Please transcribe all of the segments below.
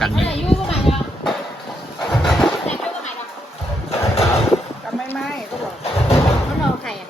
กันนี่ก็ไม่ไหม้ก็บอกเขารอใครอะ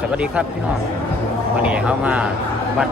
สวัสดีครับพี่น้องวันนี้เข้ามาวัด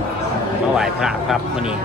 มาไหว้พระครับวันนี้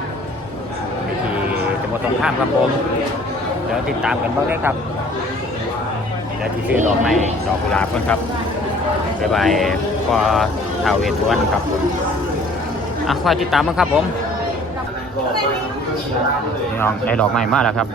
ที่จังหวัดสงขลามครับผมเดี๋ยวติดตามกันบ้างเลยครับเดี๋ยวที่ซื้อดอกไม้ดอกกุหลาบกันครับ บ๊ายบายพอท้าเวทวรรณครับผมอะคอยติดตามมั้งครับผมน้องได้ดอกไม้มาแล้วครับ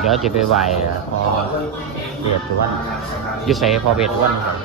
เดี๋ยวจะไปไหว้พอเวทวรรณอยุใส่พอเวทวรรณครับ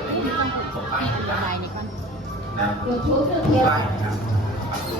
ลายนี่ก่อน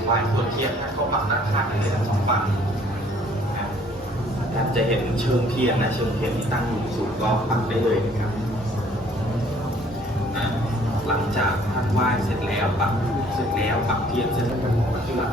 วายตัวเทียนถ้าเขาปักด้านข้างเลยทั้งสองฝั่งนะครับจะเห็นเชิงเทียนนะเชิงเทียนที่ตั้งอยู่สูงก็ปักได้เลยนะครับ หลังจากท่านไหว้เสร็จแล้วปักเสร็จแล้วปักเทียนเสร็จแล้วปักหลัง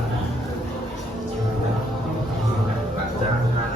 หลังจากท่าน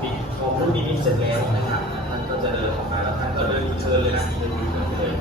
ปิดโคมรูปนี้เสร็จแล้วนะครับท่านก็จะเดินออกมาแล้วท่านก็เดินเทิร์นเลยนะเดินเทิร์นเลย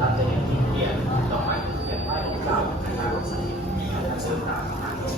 ท่านจะเห็นที่เทียนดอกไม้เทียนไหว้ของเรานะครับเดินตามทางเดิ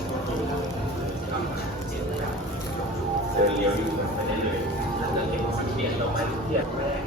นเลี้ยวอยู่ไปได้เลยท่านจะเห็นว่าเทียนดอกไม้เทียนแรก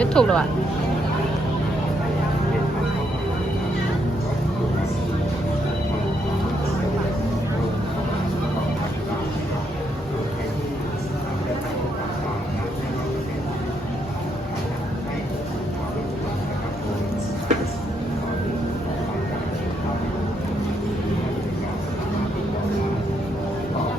ยึดถูก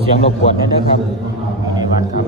เสียงรบกวนได้ด้อครับในวัดครับ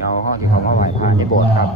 เอาห้องที่เขามาไหว้พระในโบสถ์ครับ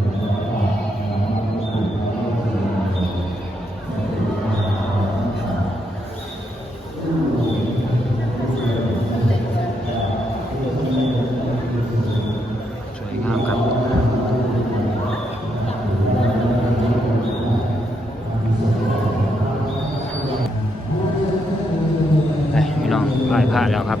พระแล้วครับ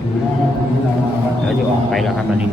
เดี๋ยวจะออกไปแล้วครับตอนนี้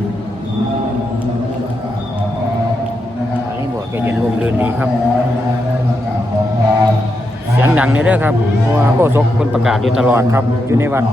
ตอนนี้โบสถ์ก็เย็นลมลื่นดีครับ เสียงดังเนี่ยเด้อครับเพราะว่าโฆษกคนประกาศอยู่ตลอดครับ อยู่ในวัด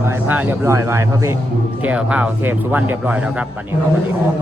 ไหว้พระเรียบร้อยไหว้พระเบกแก้วผ้าเทพสุวรรณเรียบร้อยแล้วครับตอนนี้เขาก็ได้ออก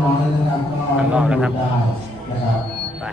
ข้างนอกแล้วครับไป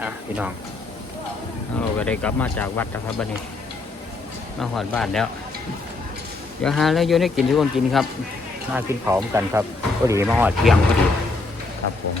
อะพี่น้องเราก็ได้กลับมาจากวัดแล้วครับบันนี้ มาหอดบ้านแล้ว เดี๋ยวหาแล้วโยนให้กินทุกคนกินครับมากินขอมกันครับพอดีมาหอดเที่ยงพอดีครับผม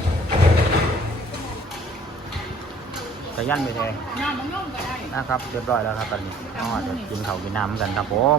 จะยันไปแทนน้ำมันย่อมก็ได้นะครับเรียบร้อยแล้วครับตอนนี้มาหอดจะกินข้าวกินน้ำกันครับผม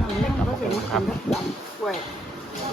น้ำเล็กก็เป็นคำตำกล้วย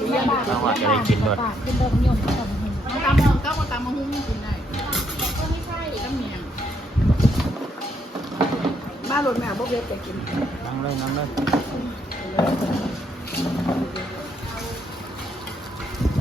เลี้ยงมาหอดจะได้กินด้วยกินเดิมยมกับมึงตำมองก็ว่าตำมะฮุ้งกินได้ บ้านรถแม่บ่เวทแต่กินนั่งเลยนั่งเลย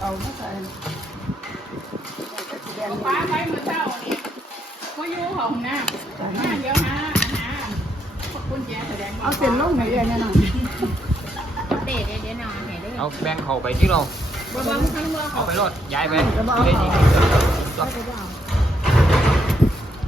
เอาไมาใส่ฟ้าไว้เมื่อเช้านี่เขาอยู่ห้องน้ำมาเดี๋ยวหาหาพวกกุญแจแสดงเอาเส้นลงไหนเลยแน่นอนเตะเดี๋ยวนาเห็นได้เอาแบงเขาไปที่เราบังคันว่าเอาเขาไปรถย้ายไปได้ดี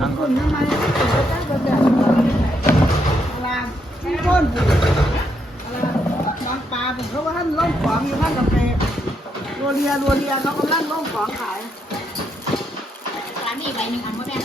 นั่งคุณทำไมถึงจะตั้งแบบ ขุ่นผูบางปลาผมเขาว่าท่านล่องของอยู่ท่านกาแฟรัวเรียรัวเรียเขากำลังล่องของขายร้านนี้ใบหนึ่งอันมดแดง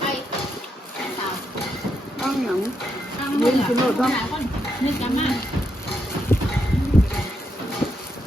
ไปสาวต้องหนังตั้งมือหลายคนนึกจำมาก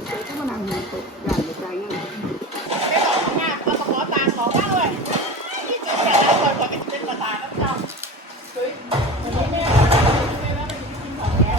เดี๋ยวก็มานั่งหัวตกใหญ่ใจเงี้ย หน้าเอามาขอตางขอบ้างเลยที่เกิดจากนั้นคนก็เป็นประธานแล้วเจ้าเฮ้ยวันนี้แม่แม่แล้วไปกินของแล้ว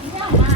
ที่เที่ยวมา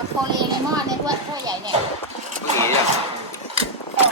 อะไรจ้ามาโคเลในหม้อในถ้วยถ้วยใหญ่เนี่ยพอดีอะ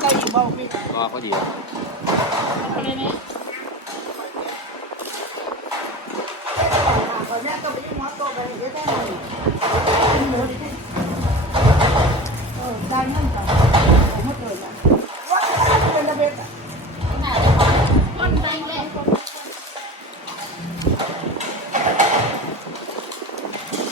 ใส่อีกบ้างพี่ก็พอดีคนนี้ตอนนี้ก็ไปที่มอโต้ไปเดี๋ยวได้หน่อยหมูดิเออได้เงินกันผมไม่เกินนะว่าจะ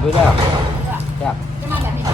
บด้วยแล้วแซ่บจะมาแบบนี้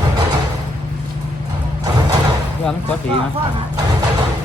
เรื่องมันก็สีนะ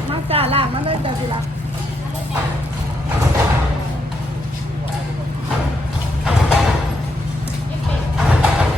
มาจ่าล่างมันเลยแต่สิละ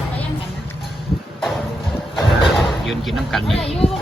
ไปยังกันนะยืนกินน้ำกันเมื่นี่ ออายุก็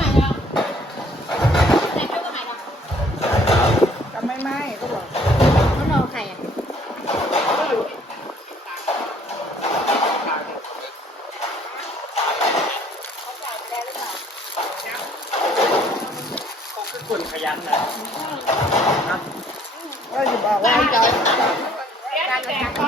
บอกว่าให้จอย เลี้ยงแต่เขา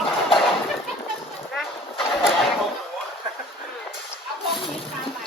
เอาพวกนี้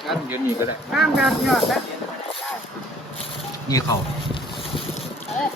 ตามมางั้นยืนนี่ก็ได้น้ำแบบยอดนะนี่เขาเออ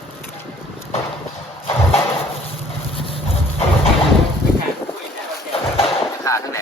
ขาทั้งไหน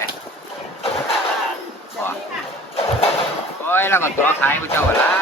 โอ้ยแล้วก็ตัวขายกูเจ้าละ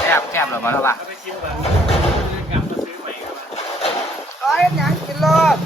แคบแคบหรอมาแล้วปะร้อยหยังกินรอด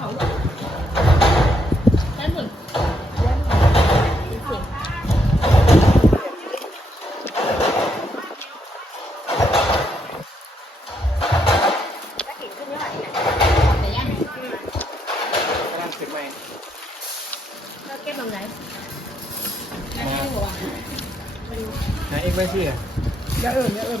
ไหนเอ็กไว้ชื่อย่าเอิญอย่าเอิญ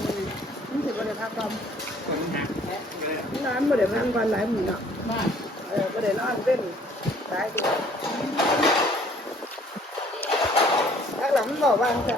มันถือว่าเด้พักกรรมคนหักน้ำไม่ได้พักวันหลายหมื่นอะเออไม่ได้นอนเต้นหลายตัวถ้าหลังบอกว่าจะ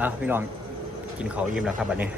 อะพี่น้องกินเขาอิ่มแล้วครับบัดนี้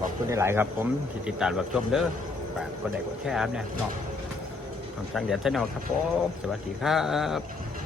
ขอบคุณหลายๆครับ ผมที่ติดตามรับชมเด้อฝากกดไลค์กดแชร์ครับเนี่ยเนาะผมสังเดียนชาแนลครับผมสวัสดีครับ